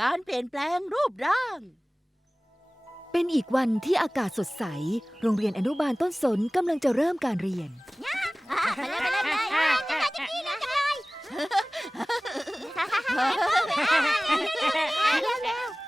การเปลี่ยนแปลงรูปร่าง เป็นอีกวันที่อากาศสดใส โรงเรียนอนุบาลต้นสนกำลังจะเริ่มการเรียน ไปเลยไปเลยไปเลย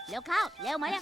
เร็วเข้าเร็วมาเนี่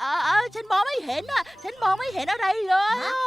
ยอ่าอ่าฉันมองไม่เห็นอะ ฉันมองไม่เห็นอะไรเลยอะ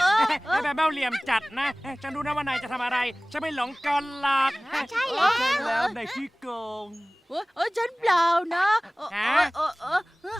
เออเอไอ้อแบบเบ้าเหลี่ยมจัดนะฉันรู้นะว่านายจะทำอะไร ฉันไม่หลงกลหลักใช่เอแล้วอใช่แล้วนายขี้โกง เออเออฉันเปล่านะเออฮะเออเออเออ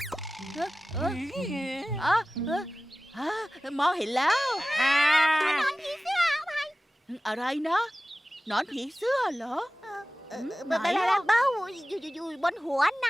เออเออเออเออเออมองเห็นแล้วอ่าอะไรนะหนอนผีเสื้อเหรอ เออเบลเบลเบลเบ้าอยู่อยู่อยู่บนหัวนายอะ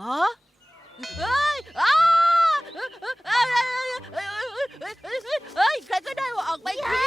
เฮ้ยอ้าก็ได้ว่าออกไปทีช่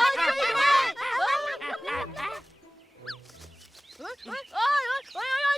วยด้ว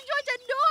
ด้วยฉันด้ว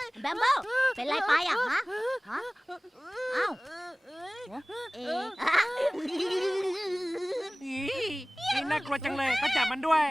ยแบมเบิลเป็นไรไปอะฮะฮ้น่ากลัวจังเลยก็จับมันด้วย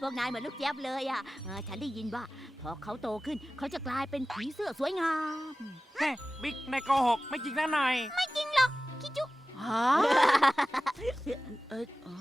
พวกนายเหมือนลูกเจี๊ยบเลยอะเออฉันได้ยินว่า พอเขาโตขึ้นเขาจะกลายเป็นผีเสื้อสวยงาม เฮ้บิ๊กนายโกหกไม่จริงนะนายคิดจุฮะเอ้ยอ๋อ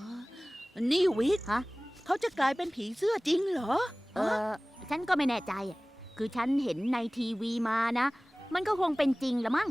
นี่วิทย์ฮะ เขาจะกลายเป็นผีเสื้อจริงเหรอ เออฉันก็ไม่แน่ใจอะคือฉันเห็นในทีวีมานะ มันก็คงเป็นจริงละมั้ง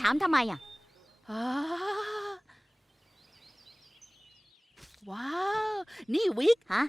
ถามทำไมอะอ่าว้าว นี่วิกฮะ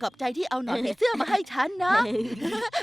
ขอบใจที่เอาหนอนผีเสื้อมาให้ฉันนะ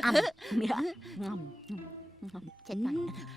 อ่ำเนี่ยงำเช่นกัน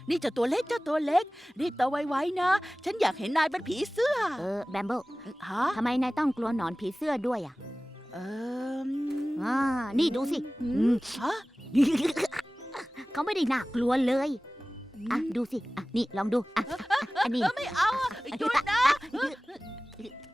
นี่เจ้าตัวเล็กเจ้าตัวเล็กรีบโตไวๆนะ ฉันอยากเห็นนายเป็นผีเสื้อ เออแบมเบิลฮะทำไมนายต้องกลัวหนอนผีเสื้อด้วยอะ เอออ่านี่ดูสิอือืมมฮะเขาไม่ได้น่ากลัวเลยอะดูสิอะนี่ลองดูอะอันนี้เออไม่เอาอะหยุดนะ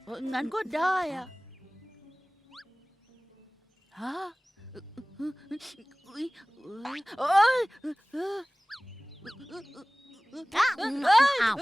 เอองั้นก็ได้อะ ฮะอุ๊ยเอ้ยเอ้ยอ้าวอ้าว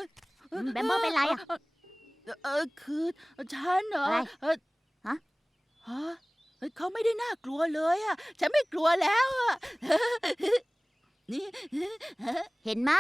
แบมเบิลเป็นไรอะ เออคือฉันเหรออะไรเออฮะ ฮะเฮ้ยเขาไม่ได้น่ากลัวเลยอะ ฉันไม่กลัวแล้วอะ นี่เห็นไหม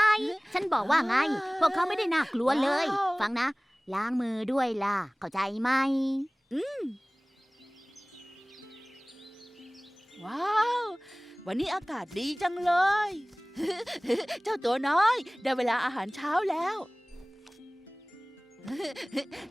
ฉันบอกว่าไง พวกเขาไม่ได้น่ากลัวเลย ฟังนะ ล้างมือด้วยล่ะ เข้าใจไหม ว้าว วันนี้อากาศดีจังเลย เจ้าตัวน้อย ได้เวลาอาหารเช้าแล้ว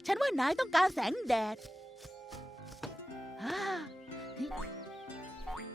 ฉันว่านายต้องการแสงแดด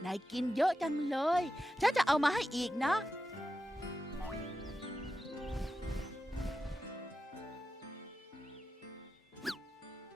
นายกินเยอะจังเลย ฉันจะเอามาให้อีกนะ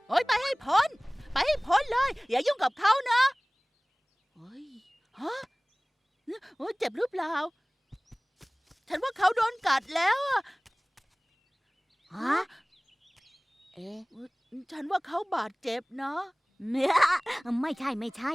โอ้ยไปให้พ้น ไปให้พ้นเลย อย่ายุ่งกับเขานะเฮ้ย ฮะโอ้ยเจ็บหรือเปล่า ฉันว่าเขาโดนกัดแล้วอะฮะ เอ๊ะฉันว่าเขาบาดเจ็บนะเนื้อไม่ใช่ไม่ใช่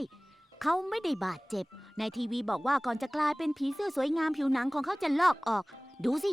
เขาไม่ได้บาดเจ็บ ในทีวีบอกว่าก่อนจะกลายเป็นผีเสื้อสวยงามผิวหนังของเขาจะลอกออก ดูสิ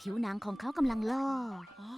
ผิวหนังของเขากำลังลอกอ๋อ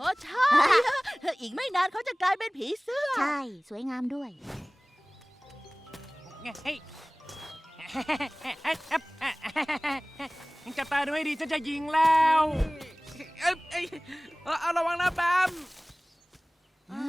อ๋อใช่ อีกไม่นานเขาจะกลายเป็นผีเสื้อ ใช่ สวยงามด้วยเฮ้ ยจะตายดูให้ดีฉันจะยิงแล้ว เอ้ยเอ้ยเอาเอาระวังนะแบม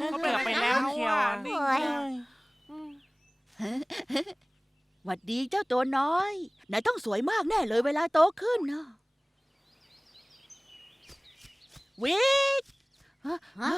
เขาเปิดไปแล้วเชียวอะโอ้ยหวัดดีเจ้าตัวน้อยนายต้องสวยมากแน่เลยเวลาโตขึ้นนะวิกฮะฮะ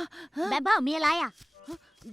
แบมเบิลมีอะไรอะ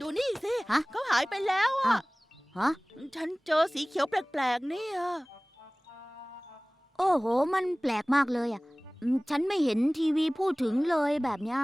ดูนี่สิฮะ เขาหายไปแล้วอะ ฮะ ฉันเจอสีเขียวแปลกๆเนี่ย โอ้โห มันแปลกมากเลยอะอืมฉันไม่เห็นทีวีพูดถึงเลยแบบเนี้ย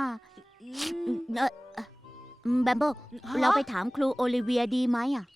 อือืมมเออเอ่ออืมแบมเบิลฮะ เราไปถามครูโอลิเวียดีไหมอะ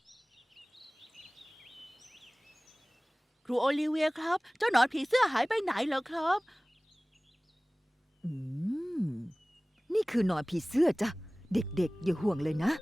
ครูโอลิเวียครับ เจ้าหนอนผีเสื้อหายไปไหนเหรอครับ อืม นี่คือหนอนผีเสื้อจ้ะ เด็กๆ อย่าห่วงเลยนะ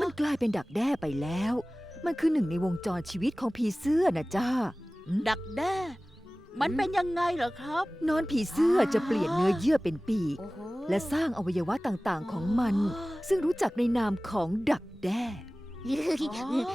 มันกลายเป็นดักแด้ไปแล้ว มันคือหนึ่งในวงจรชีวิตของผีเสื้อนะจ้า ดักแด้ มันเป็นยังไงเหรอครับ นอนผีเสื้อจะเปลี่ยนเนื้อเยื่อเป็นปีกโอ้โหและสร้างอวัยวะต่างๆของมัน ซึ่งรู้จักในนามของดักแด้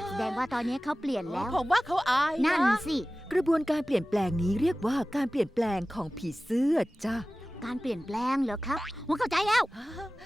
แสดงว่าตอนนี้เขาเปลี่ยนแล้ว ผมว่าเขาอายนั่นนะสิ กระบวนการเปลี่ยนแปลงนี้เรียกว่าการเปลี่ยนแปลงของผีเสื้อจ้า การเปลี่ยนแปลงเหรอครับผมเข้าใจแล้ว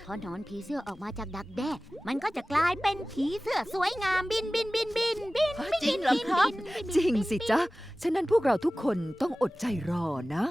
พอหนอนผีเสื้อออกมาจากดักแด้ มันก็จะกลายเป็นผีเสื้อสวยงามบินบินบินบินบินจริงเหรอครับ จริงสิจ๊ะ ฉะนั้นพวกเราทุกคนต้องอดใจรอนะ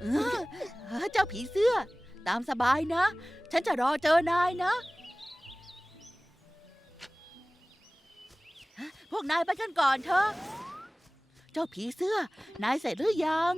เออเออเจ้าผีเสื้อ ตามสบายนะ ฉันจะรอเจอนายนะพวกนายไปกันก่อนเถอะ เจ้าผีเสื้อ นายเสร็จหรือยัง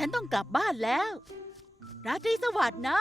ฉันต้องกลับบ้านแล้ว ราตรีสวัสดิ์นะ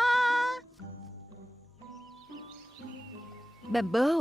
แบมเบิล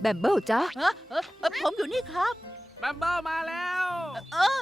แบมเบิลจ๊ะ เออเออเออผมอยู่นี่ครับ แบมเบิลมาแล้ว เออ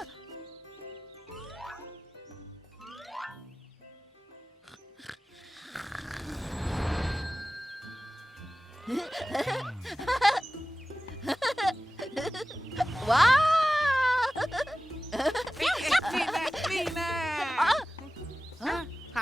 ว้าว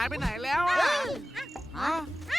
ายไปไหนแล้วอะอ๋อ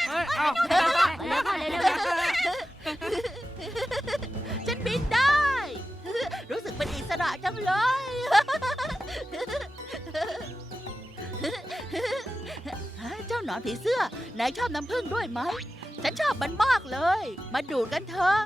เฮ้ยเอ้าเร็วเข้าเร็วเข้าเร็วเร็วฉันบินได้ รู้สึกเป็นอิสระจังเลย เจ้าหนอนผีเสื้อนายชอบน้ำผึ้งด้วยไหม ฉันชอบมันมากเลย มาดูดกันเถอะ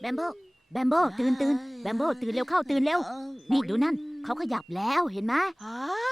แบมโบแบมโบตื่นตื่นแบมโบตื่นเร็วเข้าตื่นเร็ว นี่ดูนั่น เขาขยับแล้วเห็นไหม ฮะ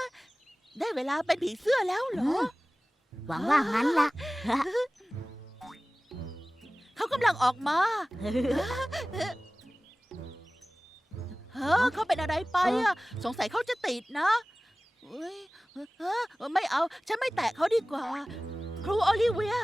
ได้เวลาเป็นผีเสื้อแล้วเหรอ หวังว่างั้นละเขากำลังออกมาเฮ้อเขาเป็นอะไรไปอะ สงสัยเขาจะติดนะเฮ้ยเฮ้อไม่เอา ฉันไม่แตะเขาดีกว่า ครูโอลิเวีย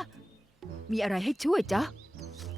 มีอะไรให้ช่วยจ๊ะ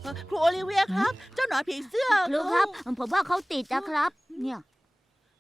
เอ่อครูโอลิเวียครับ เจ้าหนอนผีเสื้อครูครับ ผมว่าเขาติดนะครับ เนี่ย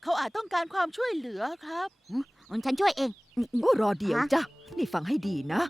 เขาอาจต้องการความช่วยเหลือครับ ฉันช่วยเองโอ้รอเดี๋ยวฮะจ้ะ นี่ฟังให้ดีนะ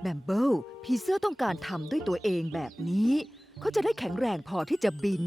แบมเบิลผีเสื้อต้องการทำด้วยตัวเองแบบนี้ เขาจะได้แข็งแรงพอที่จะบิน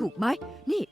ถูกไหม นี่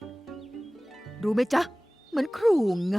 รู้ไหมจ๊ะ เหมือนครูไง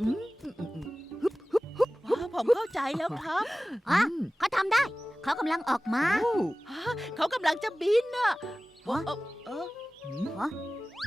อืมอืมอืมอืมฮึบฮึบฮึบอ๋อผมเข้าใจแล้วครับอะอืมเขาทำได้ เขากำลังออกมาโอ้ฮะเขากำลังจะบินน่ะ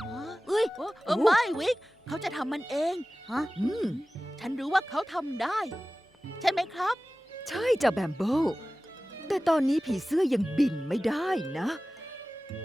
เออฮะเอออืมเอออุ้ยเออเออไม่วิกเขาจะทำมันเองอืมฉันรู้ว่าเขาทำได้ ใช่ไหมครับ ใช่จ้ะแบมเบิลแต่ตอนนี้ผีเสื้อยังบินไม่ได้นะ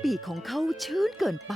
ปีกของเขาชื้นเกินไป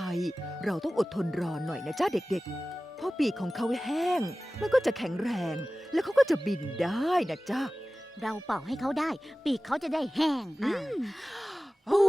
เราต้องอดทนรอหน่อยนะจ้าเด็กๆเพราะปีกของเขาแห้ง มันก็จะแข็งแรง แล้วเขาก็จะบินได้นะจ้าเราเป่าให้เขาได้ ปีกเขาจะได้แห้งอะโอ้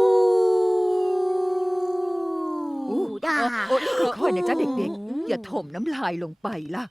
อู้ได้โอ้ยค่อยๆนะจ้าเด็กๆ อย่าถมน้ำลายลงไปล่ะ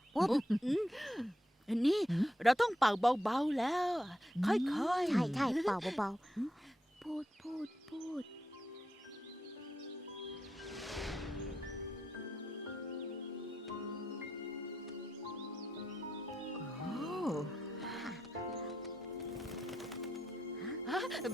อืมอันนี้อืม เราต้องเป่าเบาๆแล้ว ค่อยๆ ใช่ใช่เป่าเบาๆพูดพูดพูด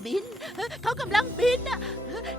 บิน เขากำลังบินน่ะ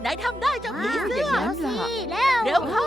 ไหนทำได้เจ้าผีอ้าวเสื้ออย่างนั้นล่ะแล้วเร็วเข้า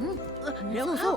อืมเออเร็วเข้า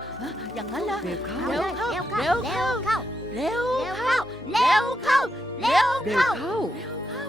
อย่างนั้นล่ะ เร็วเข้า เร็วเข้า เร็วเร็วเข้าเข้าเร็วเร็วเข้า เร็วเข้า เร็วเร็วเข้า เข้า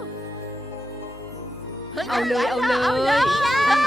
ฮ้ยเอาเลยเอาเลยเอาเลยดี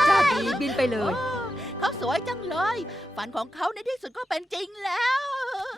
จ้าดีบินไปเลยโอ้เขาสวยจังเลย ฝันของเขาในที่สุดก็เป็นจริงแล้ว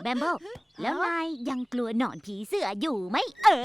แบมเบิลแล้วนายยังกลัวหนอนผีเสื้ออยู่ไหมเอ่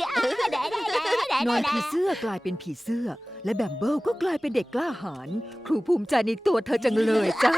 ยอะแดะแดะแดะแดะนอนแดะผีเสื้อกลายเป็นผีเสื้อ และแบมเบิลก็กลายเป็นเด็กกล้าหาญครูภูมิใจในตัวเธอจังเลยจ้า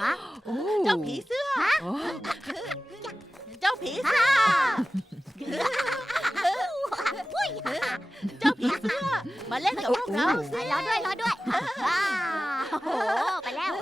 ฮะโอ้เจ้าผีเสื้ออ๋อเจ้าผีเสื้อเจ้าผีเสื้อมาเล่นกับพวกเราสิรอด้วยรอด้วยอ่าโอ้โหไปแล้ว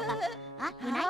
ฮะอยู่ไหน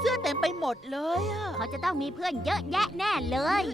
เสื้อเต็มไปหมดเลยอะเขาจะต้องมีเพื่อนเยอะแยะแน่เลย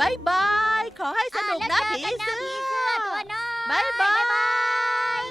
บายบาย ขอให้สนุกนะอ่าผีแล้วเจอกันนะเสื้อผีเสื้อตัวน้อยบายบาย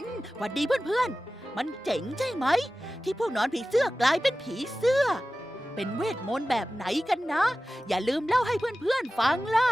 อืมหวัดดีเพื่อนๆ มันเจ๋งใช่ไหม ที่พวกหนอนผีเสื้อกลายเป็นผีเสื้อ เป็นเวทมนต์แบบไหนกันนะ อย่าลืมเล่าให้เพื่อนๆฟังล่ะ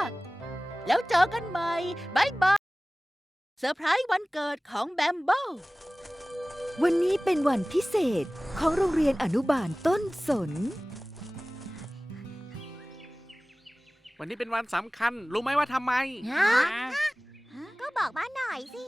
แล้วเจอกันใหม่บายบายเซอร์ไพรส์วันเกิดของแบมเบิล วันนี้เป็นวันพิเศษของโรงเรียนอนุบาลต้นสน วันนี้เป็นวันสำคัญ รู้ไหมว่าทำไม ฮะ ก็บอกมาหน่อยสิ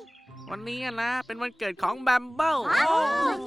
วันนี้อะนะเป็นวันเกิดของแบมเบิลฮะ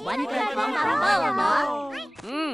วันเกิดของ Bumble เหรอ อืม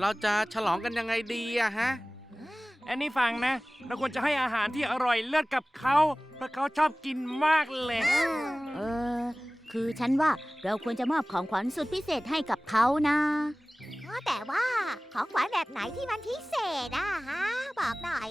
เราจะฉลองกันยังไงดีอะฮะ อันนี้ฟังนะ เราควรจะให้อาหารที่อร่อยเลิศกับเขา เพราะเขาชอบกินมากเลย เออ คือฉันว่าเราควรจะมอบของขวัญสุดพิเศษให้กับเขานะ แต่ว่าของขวัญแบบไหนที่มันพิเศษอะฮะ บอกหน่อย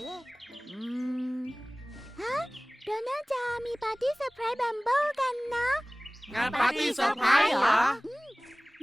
อืมฮะเราน่าจะมีปาร์ตี้เซอร์ไพรส์แบมเบิลกันนะ งานปาร์ตี้เซอร์ไพรส์เหรอ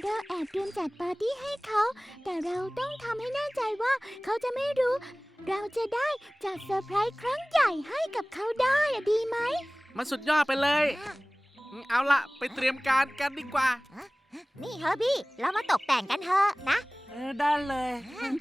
เราแอบเตรียมจัดปาร์ตี้ให้เขา แต่เราต้องทำให้แน่ใจว่าเขาจะไม่รู้ เราจะได้จัดเซอร์ไพรส์ครั้งใหญ่ให้กับเขาได้อะดีไหม มันสุดยอดไปเลยอืม เอาละไปเตรียมการกันดีกว่า นี่เฮอร์บี้ เรามาตกแต่งกันเถอะนะเออได้เลย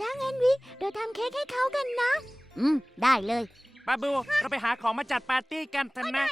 ถ้างั้นวิ เราทำเค้กให้เขากันนะ อืม ได้เลย บาบู เราไปหาของมาจัดปาร์ตี้กันเถอะนะ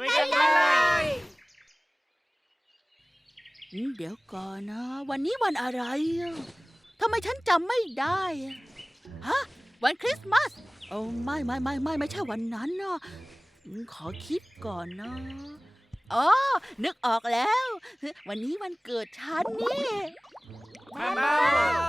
ลุยกันเลยอืมเดี๋ยวก่อนนะ วันนี้วันอะไรอะทำไมฉันจำไม่ได้อะฮะ วันคริสต์มาสโอ้ไม่ไม่ไม่ไม่ไม่ใช่วันนั้นนะอืมขอคิดก่อนนะ อ๋อ นึกออกแล้ว วันนี้วันเกิดฉันนี่แบมเบิ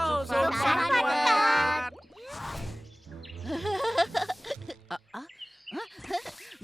ลสุขสันต์วันเกิดอะอะอะ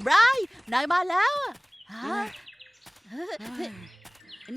ไบรท์นายมาแล้วอะฮะ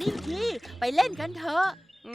นี่พี่ไปเล่นกันเถอะอื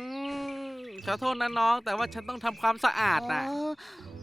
มขอโทษนะน้อง แต่ว่าฉันต้องทำความสะอาดนะ อ๋อ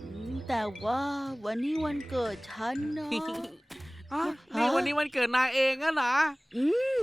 อืมแต่ว่าวันนี้วันเกิดฉันนะ อ๋อนี่วันนี้วันเกิดนายเองอะนะอืม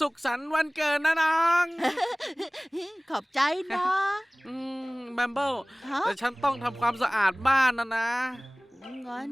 สุขสันต์วันเกิดนะน้องขอบใจนะอืมแบมเบิลฮะแต่ฉันต้องทำความสะอาดบ้านนะนะ งั้น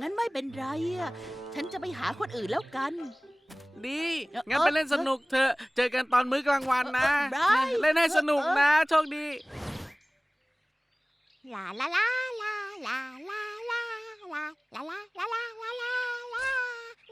งั้นไม่เป็นไรอะฉันจะไปหาคนอื่นแล้วกัน ดีเอ่องั้นไปเล่นสนุกเถอะ เจอกันตอนมื้อกลางวันนะเอ่อได้ เล่นให้สนุกนะ โชคดี ลาลาลาลาลาลาลาลาลาลาลาลาลาลาลา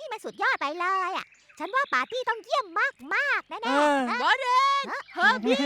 นี่มันสุดยอดไปเลยอะ ฉันว่าปาร์ตี้ต้องเยี่ยมมากมากๆแน่เออวอร์เรนเฮอร์บี้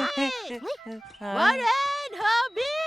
วอร์เรนเฮอร์บี้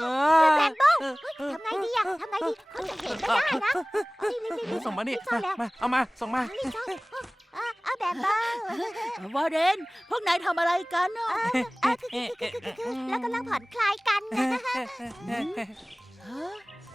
เอๆอแบมเบิลเฮ้ยทำไงดีอะทำไงดีเขาจะเห็นไม่ได้นะเอารีบรีบรีบส่งมานี่รีบซ่อนแล้วมาเอามาส่งมา รีบซ่อนเออเอาแบมเบิลวอร์เรนพวกนายทำอะไรกันอะเออคือคือคือคือคือเรากำลังผ่อนคลายกันนะ ฮะ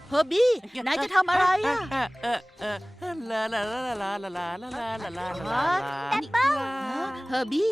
เฮอร์บี้นายจะทำอะไรอะเออเออเออเออลาลาลาลาลาลาลาลาลาลาลาแอปเปิ้ลเฮอร์บี้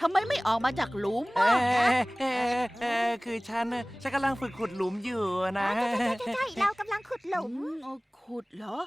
ทำไมไม่ออกมาจากหลุมเออะอเออเออคือฉันน่ะฉันกำลังฝึกขุดหลุมอยู่นะ ใช่ใช่ใช่เรากำลังขุดหลุมอืมเอาขุดเหรอ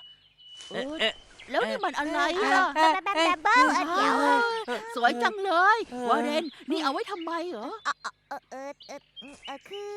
เอเอออเออ แล้วนี่มันอะไรเออะอแบมแบมแบมเบิลเออเดี๋ยวสวยจังเลยเออวอร์เรนนี่เอาไว้ทำไมเหรอเออเออเออเออเออคือ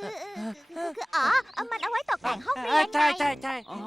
คือคืออ๋อเอามันเอาไว้ตกแต่งห้องเอเรียอนใช่ไงใช่ใช่อ๋อ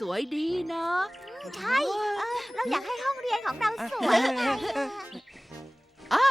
สวยดีนะ ใช่เออเราอยากให้ห้องเรียนของเราสวยไงเออ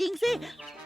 จริงสิ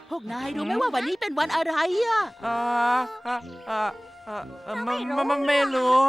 พวกนายรู้ไหมว่าวันนี้เป็นวันอะไรอะ อ่าอ่า อ่าอ่าอ่ามันมันมันไม่รู้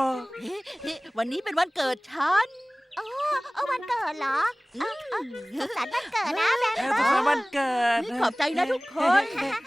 วันนี้เป็นวันเกิดฉันเออวันเกิดเหรอเออเออสุขสันต์วันเกิดนะแบมเออสุขสันต์วันเกิดขอบใจนะทุกคน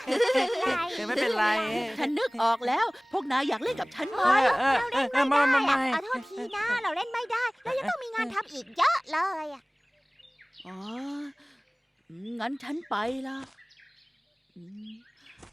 เออไม่เป็นไรฉันนึกออกแล้ว พวกนายอยากเล่นกับฉันไหมเออเออเราเอเล่อนเอไม่อมาได้มาอะมาขอโทษทีนะเราเล่นไม่ได้ เรายังต้องมีงานทำอีกเยอะเลยอะอ๋ออืมงั้นฉันไปละอืม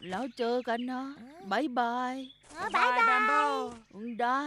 แล้วเจอกันนะบายบายเออบายบายแบมเบิลอืมได้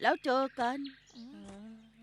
แล้วเจอกัน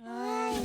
เฮ้ย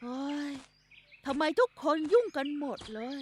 เฮ้ยทำไมทุกคนยุ่งกันหมดเลย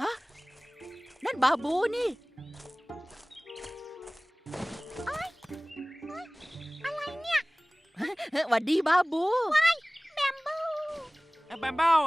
ฮะ นั่นบาบูนี่ อะไรเนี่ยหวัดดีบาบูแบมเบิ ล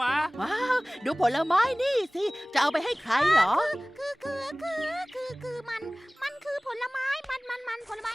อะว้าวดูผลไม้นี่สิ จะเอาไปให้ใครเหรอ คือคือคือคือคือมัน มันคือผลไม้มันมันมันผลไม้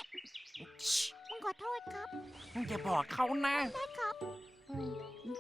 ผมขอโทษครับอย่าบอกเขานะได้ครับ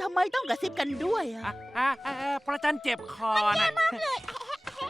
ทำไมต้องกระซิบกันด้วยอะอะอะอะอะเพราะฉันเจ็บคอนะ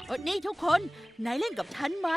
โอนี่ทุกคนนายเล่นกับฉันไหม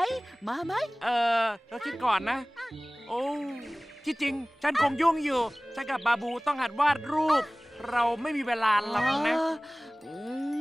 มาไหม เออเราคิดก่อนนะ โอ้ที่จริง ฉันคงยุ่งอยู่ ฉันกับบาบูต้องหัดวาดรูป เราไม่มีเวลาหรอกนะอ๋ออื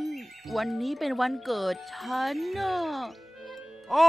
มวันนี้เป็นวันเกิดฉันน่ะโอ้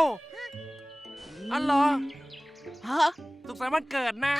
อ๋อเหรอ ฮะสุขสันต์วันเกิดนะ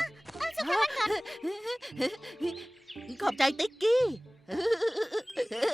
ขอบใจติ๊กกี้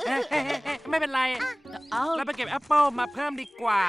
เอ๊ะเอ๊ะเอ๊ะไม่เป็นไร เอาเราไปเก็บแอปเปิลมาเพิ่มดีกว่า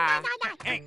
เอ๊ะ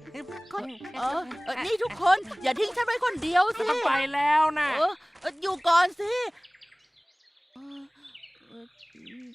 เออเออนี่ทุกคนอย่าทิ้งฉันไว้คนเดียวเราสิ ต้องไปแล้วนะเออเอออยู่ก่อนสิเออเออ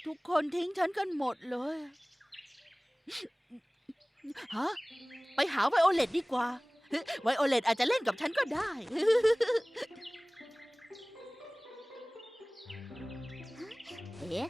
ทุกคนทิ้งฉันกันหมดเลย ฮะ ไปหาไวโอเลตดีกว่า ไวโอเลตอาจจะเล่นกับฉันก็ได้ เอ๊ะ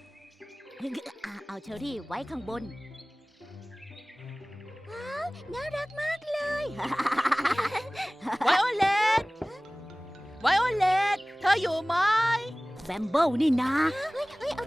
อะเอาเชอรี่ไว้ข้างบน ว้าว น่ารักมากเลย ไวโอเลต ไวโอเลต เธออยู่ไหมแบมเบิลนี่นะ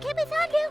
เฮ้ยเฮ้ยเอาแค่ไปซ่อนเร็ว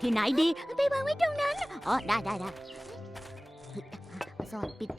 ที่ไหนดี ไปวางไว้ตรงนั้น อ๋อ ได้ได้ได้เฮ้ยซ่อนปิด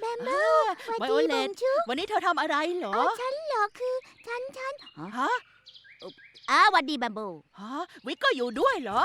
แบมเบิลไวโอเลตวันนี้เธอทำอะไรเหรอ ฉันเหรอคือ ฉันฉันฮะอ้าวันดีแบมเบิลฮะวิกก็อยู่ด้วยเหรอ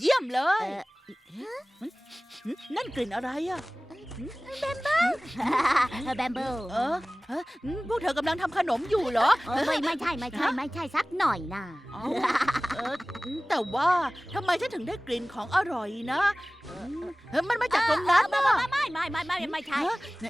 เยี่ยมเลยเอ่อนั่นกลิ่นอะไรอะ แบมเบิลเออฮะอืมพวกเธอกำลังทำขนมอยู่เหรอ เออไม่ไม่ใช่ไม่ใช่ไม่ใช่สักหน่อยนะเอาเออแต่ว่าทำไมฉันถึงได้กลิ่นของอร่อยนะอืมเฮ้ยมันมาจากตรงนั้นนะไม่ไม่ไม่ไม่ไม่ใช่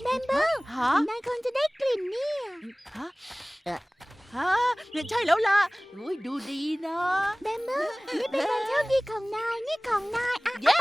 แบมเบิลฮะนายคงจะได้กลิ่นนี่ ฮะเอ่อ ฮะเนี่ยใช่แล้วล่ะอุ้ยดูดีนะแบมเบิลนี่เป็นวันโชคดีของนาย นี่ของนายอะเย้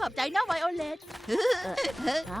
ขอบใจนะไวโอเลตฮะ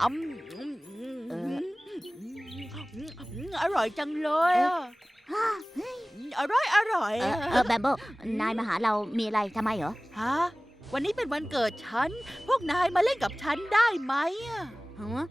อืมอืมอืมอืมอืมอร่อยจังเลยอะอร่อยอร่อยเออเออแบมเบิลนายมาหาเรามีอะไรทำไมเหรอฮะวันนี้เป็นวันเกิดฉัน พวกนายมาเล่นกับฉันได้ไหมอะฮะ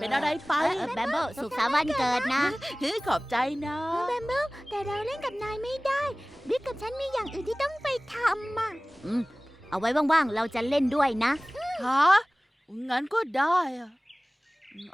เป็นอะไรไปเออแบมเบิลสุขสันต์วันเกิดนะเฮ้ยขอบใจนะแบมเบิลแต่เราเล่นกับนายไม่ได้บิ๊กกับฉันมีอย่างอื่นที่ต้องไปทำอะอืมเอาไว้ว่างๆ เราจะเล่นด้วยนะฮะงั้นก็ได้อะ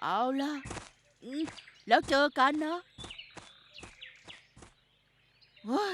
เอาล่ะอืมแล้วเจอกันนะว้า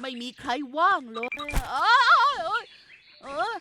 ไม่มีใครว่างเลยอะอ้าวโอ๊ยเออ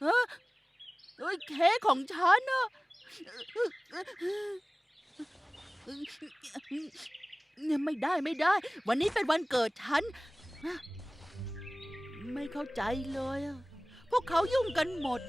เออเอ้ยเค้กของฉันนะ ไม่ได้ไม่ได้ วันนี้เป็นวันเกิดฉัน ไม่เข้าใจเลย พวกเขายุ่งกันหมด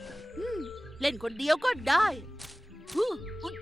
เล่นคนเดียวก็ได้อุ๊ยอุ๊ย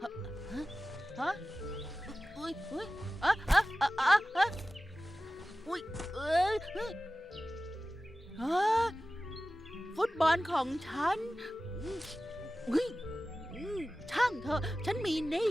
ฮะฮะอุ๊ยอุ๊ยอะอะอะอะอะอุ๊ยเอ้ยฮะฟุตบอลของฉันอืมอุ๊ย ช่างเถอะ ฉันมีนี่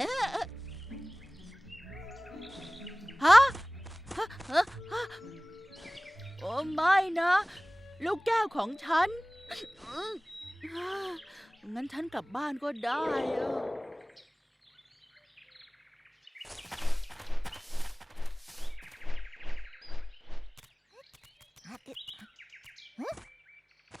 ฮะฮะฮะฮะโอ้ไม่นะ ลูกแก้วของฉัน งั้นฉันกลับบ้านก็ได้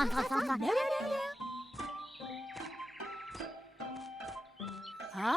อาซ่อนซ่อนซ่อนซ่อนเร็วเร็วเร็วเร็วฮะ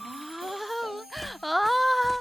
ว้าวอ้าว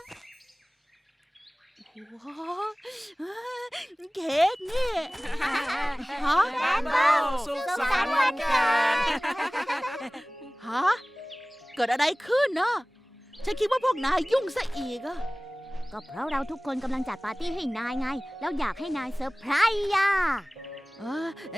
เค้กนี่ฮะแบมเบิลสุขสันต์วันเกิดฮะเกิดอะไรขึ้นเนะฉันคิดว่าพวกนายยุ่งซะอีกอะ ก็เพราะเราทุกคนกำลังจัดปาร์ตี้ให้นายไง แล้วอยากให้นายเซอร์ไพรส์อะเอ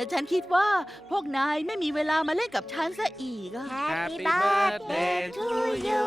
อฉันคิดว่าพวกนายไม่มีเวลามาเล่นกับฉันซะอีกอะ Happy birthday to you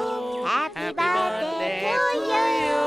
Happy birthday to you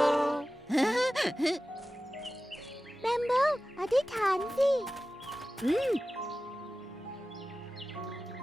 แบมเบิลอธิษฐานสิ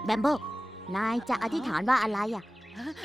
แบมเบิลนายจะอธิษฐานว่าอะไรอะ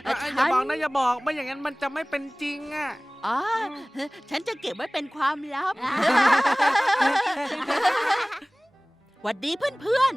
เอ้ยอย่าบอกนะอย่าบอกไม่อย่างนั้นมันจะไม่เป็นจริงอะ อ๋อ ฉันจะเก็บไว้เป็นความลับ หวัดดีเพื่อน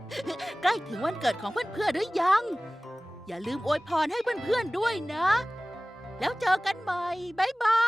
ๆ ใกล้ถึงวันเกิดของเพื่อนๆหรือยัง อย่าลืมอวยพรให้เพื่อนๆด้วยนะ แล้วเจอกันใหม่ บ๊ายบาย